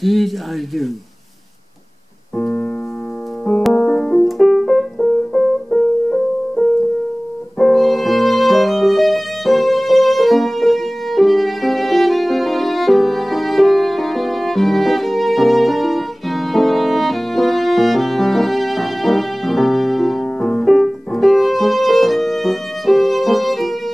Indeed I do.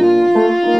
Música